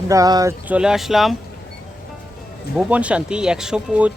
আমরা চলে আসলাম ভুবন শান্তি একশো ফুট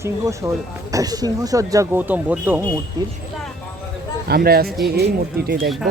সিংহ সিংহসজ্জা গৌতম বৌদ্ধ মূর্তির। আমরা আজকে এই মূর্তিটি দেখব,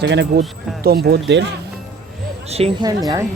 যেখানে গৌতম বৌদ্ধের সিংহের ন্যায়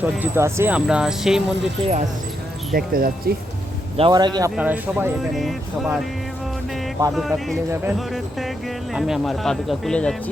সজ্জিত আছে। আমরা সেই মন্দিরটি আজ দেখতে যাচ্ছি। যাওয়ার আগে আপনারা সবাই এখানে সবার পাদুকা তুলে যাবেন। আমি আমার পাদুকা তুলে যাচ্ছি।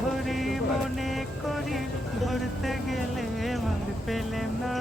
ধরি মনে করি ধরতে গেলে পেলেম না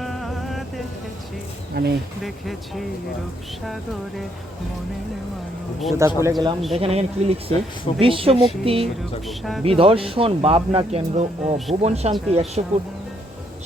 দেখেছি। আমি দেখেছি রূপসাগরে মানুষ। জুতা খুলে গেলাম। দেখেন এখানে কি লিখছে? বিশ্ব মুক্তি বিদর্শন ভাবনা কেন্দ্র ও ভুবন শান্তি একশো ফুট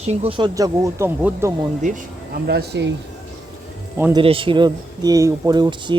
সিংহসজ্জা গৌতম বৌদ্ধ মন্দির। আমরা সেই মন্দিরের শিরো দিয়ে উপরে উঠছি।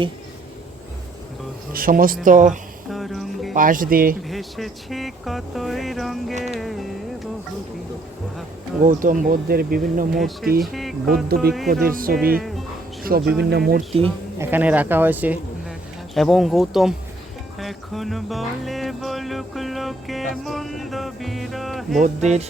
সমস্ত পাশ দিয়ে। কতই বহু গৌতম বৌদ্ধের বিভিন্ন মূর্তি বৌদ্ধ ভিক্ষুদের ছবি সব বিভিন্ন মূর্তি এখানে রাখা হয়েছে। এবং গৌতম এখন বলে বলুক লোকে মন্দ বৌদ্ধের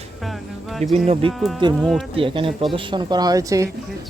বিভিন্ন ভিক্ষুকদের মূর্তি এখানে প্রদর্শন করা হয়েছে।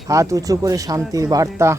হাত উঁচু করে শান্তির বার্তা।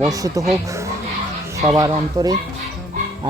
বর্ষিত হোক সবার অন্তরে।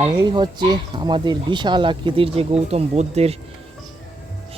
আর এই হচ্ছে আমাদের বিশাল আকৃতির যে গৌতম বুদ্ধের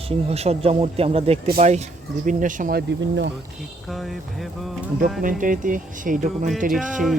সিংহসজ্জা মূর্তি আমরা দেখতে পাই। বিভিন্ন সময় বিভিন্ন ডকুমেন্টারিতে সেই ডকুমেন্টারির সেই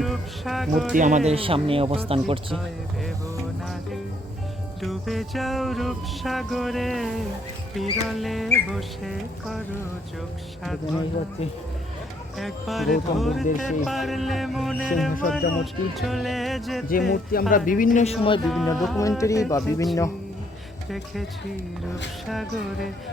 মূর্তি আমাদের সামনে অবস্থান করছে। ডুবে যাও রূপসাগরে বিরলে বসে করো যোগ সেই সিংহসজ্জা মূর্তি যে মূর্তি আমরা বিভিন্ন সময় বিভিন্ন ডকুমেন্টারি বা বিভিন্ন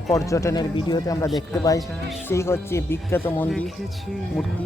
পর্যটনের ভিডিওতে আমরা দেখতে পাই সেই হচ্ছে বিখ্যাত মন্দির মূর্তি।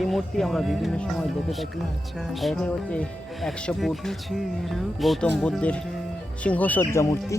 এই মূর্তি আমরা বিভিন্ন সময় দেখে থাকি। এখানে হচ্ছে একশো ফুট গৌতম বুদ্ধের সিংহসজ্জা মূর্তি।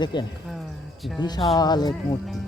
দেখেন বিশাল এক মূর্তি।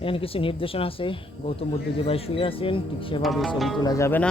এখানে কিছু নির্দেশনা আছে। গৌতম বুদ্ধ যেভাবে শুয়ে আছেন, ঠিক সেভাবে ছবি তোলা যাবে না।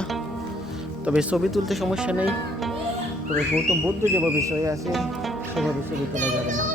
তবে ছবি তুলতে সমস্যা নেই। তবে গৌতম বুদ্ধ যেভাবে শুয়ে আছে সেভাবে ছবি তোলা যাবে না।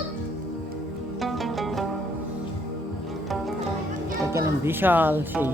বিশাল সেই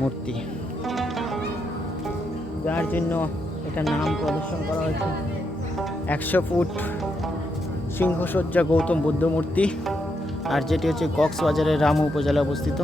মূর্তি। যার জন্য এটা নাম প্রদর্শন করা হয়েছে। একশো ফুট সিংহসজ্জা গৌতম বুদ্ধ মূর্তি আর যেটি হচ্ছে কক্সবাজারের রামু উপজেলা অবস্থিত।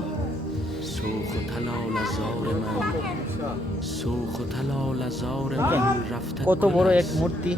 কত বড় এক মূর্তি।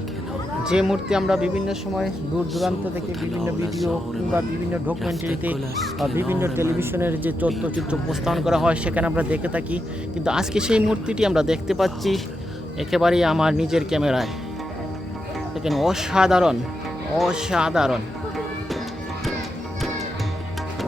যে মূর্তি আমরা বিভিন্ন সময় দূর দূরান্ত থেকে বিভিন্ন ভিডিও বা বিভিন্ন ডকুমেন্টারিতে বা বিভিন্ন টেলিভিশনের যে তথ্যচিত্র উপস্থাপন করা হয় সেখানে আমরা দেখে থাকি। কিন্তু আজকে সেই মূর্তিটি আমরা দেখতে পাচ্ছি একেবারেই আমার নিজের ক্যামেরায়। দেখেন অসাধারণ। অসাধারণ।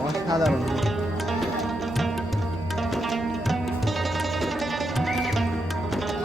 অসাধারণ।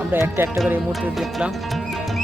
আমরা একটা একটা করে এই মূর্তি দেখলাম।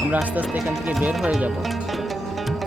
আমরা আস্তে আস্তে এখান থেকে বের হয়ে যাব।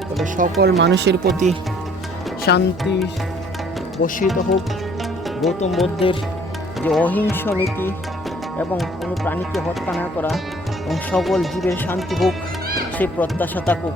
তবে সকল মানুষের প্রতি শান্তি বর্ষিত হোক। গৌতম বুদ্ধের যে অহিংস নীতি এবং কোনো প্রাণীকে হত্যা না করা এবং সকল জীবের শান্তি হোক সেই প্রত্যাশা থাকুক।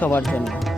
সবার জন্য।